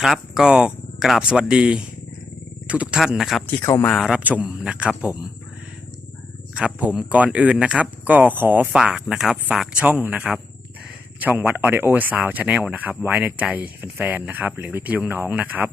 ครับก็กราบสวัสดีทุกทุกท่านนะครับที่เข้ามารับชมนะครับผมครับผมก่อนอื่นนะครับก็ขอฝากนะครับฝากช่องนะครับ ช่องวัด Audio Sound Channel นะครับไว้ในใจแฟนๆนะครับหรือพี่ๆน้องๆนะครับ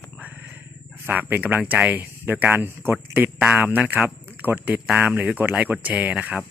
ฝากเป็นกำลังใจโดยการกดติดตามนะครับ กดติดตามหรือกดไลค์กดแชร์นะครับ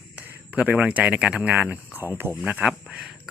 เพื่อเป็นกำลังใจในการทำงานของผมนะครับ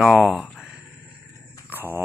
ก็ขอ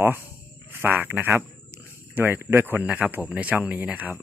ฝากนะครับ ด้วยด้วยคนนะครับผมในช่องนี้นะครับ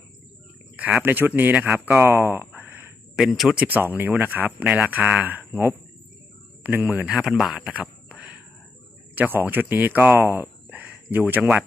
ครับในชุดนี้นะครับก็เป็นชุด 12 นิ้วนะครับ ในราคางบ 15,000 บาทนะครับ เจ้าของชุดนี้ก็อยู่จังหวัด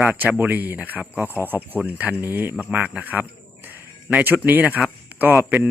ราชบุรีนะครับ ก็ขอขอบคุณท่านนี้มากๆนะครับ ในชุดนี้นะครับก็เป็น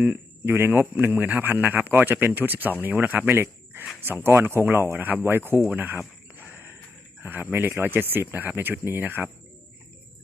อยู่ในงบ 15,000นะครับก็จะเป็นชุด 12 นิ้วนะครับแม่เหล็ก 2 ก้อนโครงหล่อนะครับ ไว้คู่นะครับนะครับแม่เหล็ก 170นะครับในชุดนี้นะครับ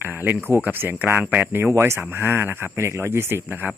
อ่าเล่นคู่กับเสียงกลาง 8 นิ้วไว้35นะครับเป็นเหล็ก120นะครับ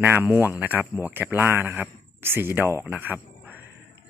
หน้าม่วงนะครับ หมวกแคปล่านะครับสี่ดอกนะครับ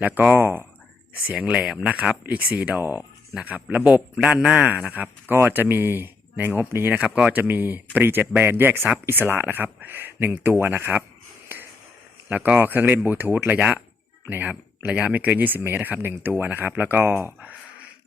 แล้วก็เสียงแหลมนะครับอีก 4 ดอกนะครับ ระบบด้านหน้านะครับ ก็จะมีในงบนี้นะครับ ก็จะมีปรีเจ็ดแบนแยกซับอิสระนะครับ 1 ตัวนะครับ แล้วก็เครื่องเล่นบลูทูธระยะนะครับระยะไม่เกิน 20 เมตรนะครับ 1 ตัวนะครับ แล้วก็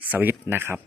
สวิตช์นะครับ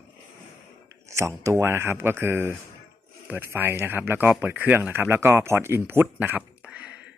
สองตัวนะครับก็คือเปิดไฟนะครับแล้วก็เปิดเครื่องนะครับ แล้วก็พอร์ตอินพุตนะครับ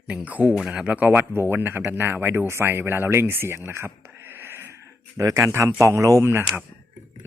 หนึ่งคู่นะครับแล้วก็วัดโวลต์นะครับด้านหน้าไว้ดูไฟเวลาเราเร่งเสียงนะครับ โดยการทำปล่องลมนะครับ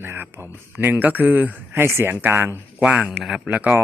นะครับผมหนึ่งก็คือให้เสียงกลางกว้างนะครับ แล้วก็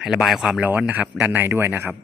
ให้ระบายความร้อนนะครับ ด้านในด้วยนะครับ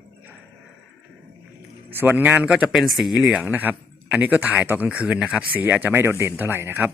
ส่วนงานก็จะเป็นสีเหลืองนะครับ อันนี้ก็ถ่ายตอนกลางคืนนะครับ สีอาจจะไม่โดดเด่นเท่าไหร่นะครับ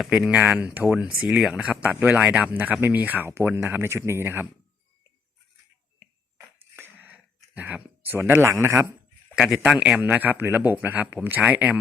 จะเป็นงานโทนสีเหลืองนะครับ ตัดด้วยลายดำนะครับ ไม่มีขาวปนนะครับในชุดนี้นะครับนะครับ ส่วนด้านหลังนะครับ การติดตั้งแอมนะครับ หรือระบบนะครับ ผมใช้แอม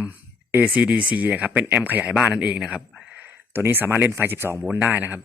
ACDC นะครับเป็นแอมขยายบ้านนั่นเองนะครับ ตัวนี้สามารถเล่นไฟ 12 โวลต์ได้นะครับ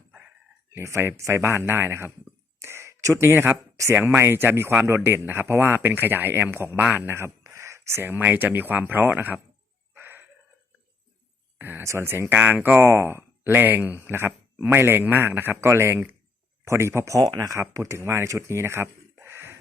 หรือไฟไฟบ้านได้นะครับ ชุดนี้นะครับ เสียงไมค์จะมีความโดดเด่นนะครับ เพราะว่าเป็นขยายแอมของบ้านนะครับ เสียงไมค์จะมีความเพราะนะครับ ส่วนเสียงกลางก็แรงนะครับ ไม่แรงมากนะครับ ก็แรงพอดีเพาะๆนะครับ พูดถึงว่าในชุดนี้นะครับ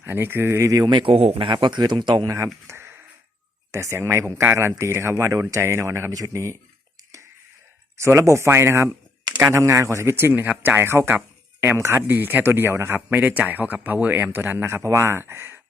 อันนี้คือรีวิวไม่โกหกนะครับ ก็คือตรงๆนะครับ แต่เสียงไมค์ผมกล้าการันตีนะครับ ว่าโดนใจแน่นอนนะครับในชุดนี้ ส่วนระบบไฟนะครับ การทำงานของสวิตชิ่งนะครับ จ่ายเข้ากับแอมคัสดีแค่ตัวเดียวนะครับ ไม่ได้จ่ายเข้ากับ power amp ตัวนั้นนะครับ เพราะว่า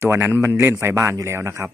ตัวนั้นมันเล่นไฟบ้านอยู่แล้วนะครับ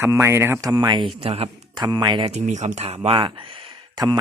ทำไมนะครับทำไมนะครับทำไมนะจึงมีคำถามว่า ทำไม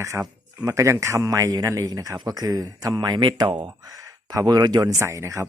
นะครับ มันก็ยังทำไมอยู่นั่นเองนะครับ ก็คือทำไมไม่ต่อ power รถยนต์ใส่นะครับ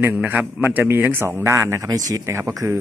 หนึ่งนะครับ มันจะมีทั้งสองด้านนะครับให้คิดนะครับ ก็คือ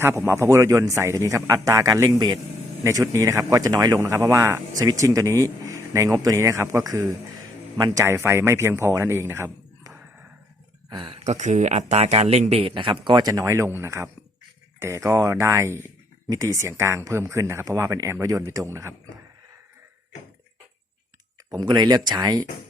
ถ้าผมเอา power รถยนต์ใส่ตัวนี้ครับ อัตราการเร่งเบสในชุดนี้นะครับ ก็จะน้อยลงนะครับ เพราะว่าสวิตชิ่งตัวนี้ในงบตัวนี้นะครับ ก็คือมันจ่ายไฟไม่เพียงพอนั่นเองนะครับอ่าก็คืออัตราการเร่งเบสนะครับ ก็จะน้อยลงนะครับ แต่ก็ได้มิติเสียงกลางเพิ่มขึ้นนะครับ เพราะว่าเป็นแอมป์รถยนต์โดยตรงนะครับ ผมก็เลยเลือกใช้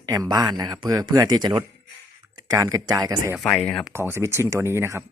แอมบ้านนะครับ เพื่อเพื่อที่จะลดการกระจายกระแสไฟนะครับ ของสวิตชิ่งตัวนี้นะครับ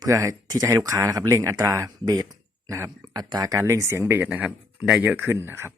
เพื่อที่จะให้ลูกค้านะครับเร่งอัตราเบสนะครับ อัตราการเร่งเสียงเบสนะครับ ได้เยอะขึ้นนะครับ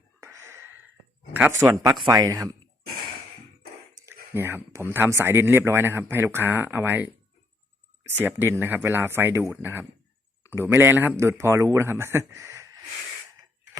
ครับส่วนปลั๊กไฟนะครับเนี่ยครับผมทำสายดินเรียบร้อยนะครับ ให้ลูกค้าเอาไว้เสียบดินนะครับ เวลาไฟดูดนะครับ ดูดไม่แรงนะครับ ดูดพอรู้นะครับ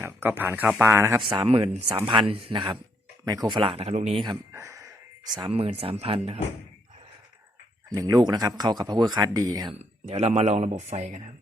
ครับก็ผ่านข้าวปลานะครับสามหมื่นสามพันนะครับ ไมโครฟลาดนะครับลูกนี้ครับสามหมื่นสามพันนะครับหนึ่งลูกนะครับ เข้ากับ power card ดีนะครับ เดี๋ยวเรามาลองระบบไฟกันนะครับ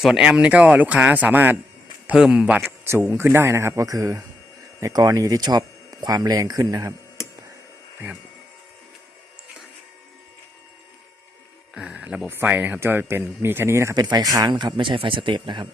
ส่วนแอมป์นี่ก็ลูกค้าสามารถเพิ่มวัตต์สูงขึ้นได้นะครับ ก็คือในกรณีที่ชอบความแรงขึ้นนะครับนะครับ อ่า ระบบไฟนะครับจะเป็นมีแค่นี้นะครับ เป็นไฟค้างนะครับ ไม่ใช่ไฟสเตปนะครับ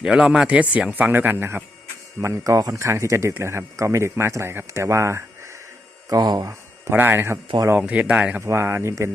เดี๋ยวเรามาเทสเสียงฟังแล้วกันนะครับ มันก็ค่อนข้างที่จะดึกแล้วครับ ก็ไม่ดึกมากเท่าไหร่ครับ แต่ว่าก็พอได้นะครับ พอลองเทสได้นะครับ เพราะว่านี่เป็น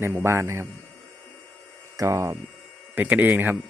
ในหมู่บ้านนะครับ ก็เป็นกันเองนะครับ อ่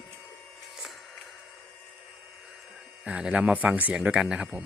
า เดี๋ยวเรามาฟังเสียงด้วยกันนะครับผม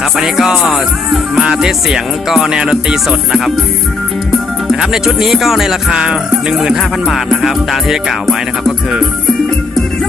ครับอันนี้ก็มาเทสเสียงก็แนวดนตรีสดนะครับนะครับ ในชุดนี้ก็ในราคา 15,000 บาทนะครับตามที่ได้กล่าวไว้นะครับก็คือ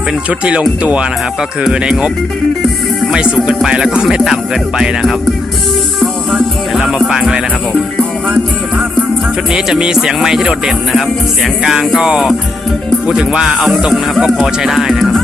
เป็นชุดที่ลงตัวนะครับ ก็คือในงบไม่สูงเกินไปแล้วก็ไม่ต่ำเกินไปนะครับเดี๋ยวเรามาฟังเลยนะครับผม ชุดนี้จะมีเสียงไม้ที่โดดเด่นนะครับ เสียงกลางก็พูดถึงว่าเอาตรงนะครับก็พอใช้ได้นะครับ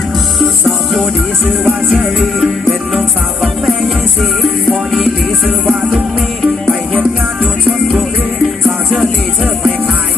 สาวผู้ดีชื่อว่าเชอรี่เป็นน้องสาวของแม่ยายสีพอดีหลีชื่อว่าลุงมีไปเห็นงานอยู่ชนบุรีสาวเชอรี่เชิญไปขาย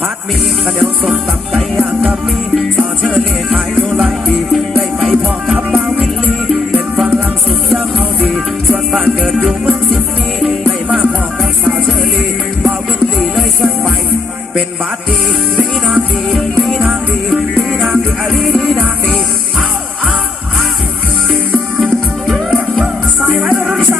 พัดมีข้าวเหนียวส้มตำไก่ย่างกับมีสาวเชอรี่ขายอยู่หลายปีได้ไปพ่อกับบาวินลีเป็นฝรั่งสุดยอดเอาดีส่วนบ้านเกิดอยู่เมืองซิดนีได้มาพ่อกับสาวเชอรี่บา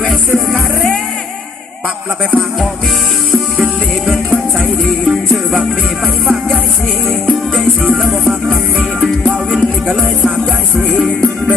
แวะซื้อกะเร่ปับแล้วไปฝากพ่อมีพินลี่เป็นคนใจดีชื่อบักมีไปฝากยายสียายสีแล้วบอกฝากบักมีว่าวินลี่ก็เลยถามยายสี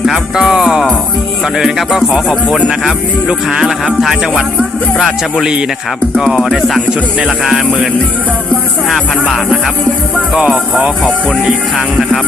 ครับก็ก่อนอื่นนะครับก็ขอขอบคุณนะครับ ลูกค้านะครับ ทางจังหวัดราชบุรีนะครับ ก็ได้สั่งชุดในราคาหมื่นห้าพันบาทนะครับ ก็ขอขอบคุณอีกครั้งนะครับ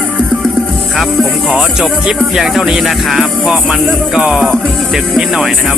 ครับ ผมขอจบคลิปเพียงเท่านี้นะครับ เพราะมันก็ดึกนิดหน่อยนะครับ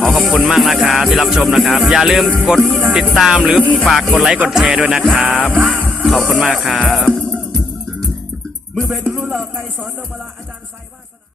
ขอขอบคุณมากนะครับที่รับชมนะครับ อย่าลืมกดติดตามหรือฝากกดไลค์กดแชร์ด้วยนะครับ ขอบคุณมากครับมือเป็นรุ่นหลอไก่สอนดมลาอาจารย์ไซ